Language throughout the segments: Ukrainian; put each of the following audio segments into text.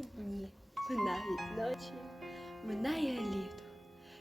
Дні, минають ночі, минає літо,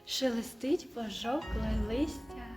шелестить пожовкле листя,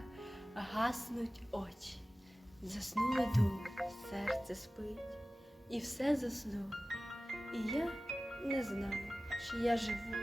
гаснуть очі, заснули думки, серце спить, і все заснуло. І я не знаю, чи я живу,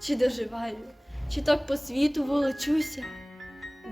чи доживаю, чи так по світу волочуся,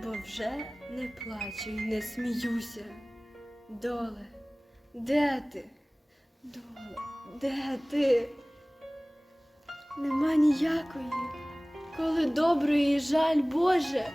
бо вже не плачу і не сміюся. Доле, де ти? Доле, де ти? Нема ніякої, коли доброї жаль Боже,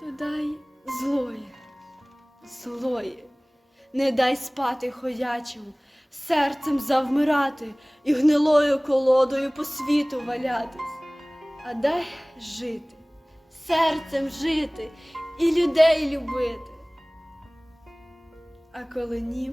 то дай злої, злої, не дай спати ходячому, серцем завмирати і гнилою колодою по світу валятись, а дай жити, серцем жити і людей любити. А коли ні,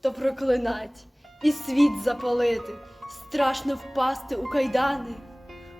то проклинать і світ запалити, страшно впасти у кайдани,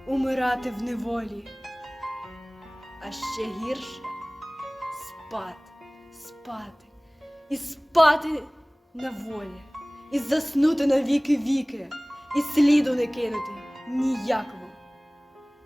умирати в неволі. А ще гірше спати, спати і спати на волі, і заснути на віки віки, і сліду не кинути ніякого.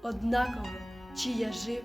Однаково, чи я жив,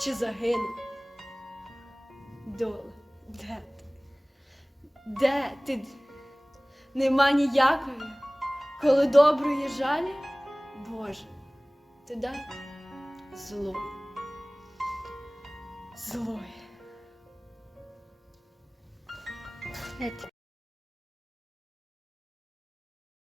чи загинув. Доле, де ти? Де ти? Нема ніякої, коли доброї жалі, Боже, ти дай зло, злої.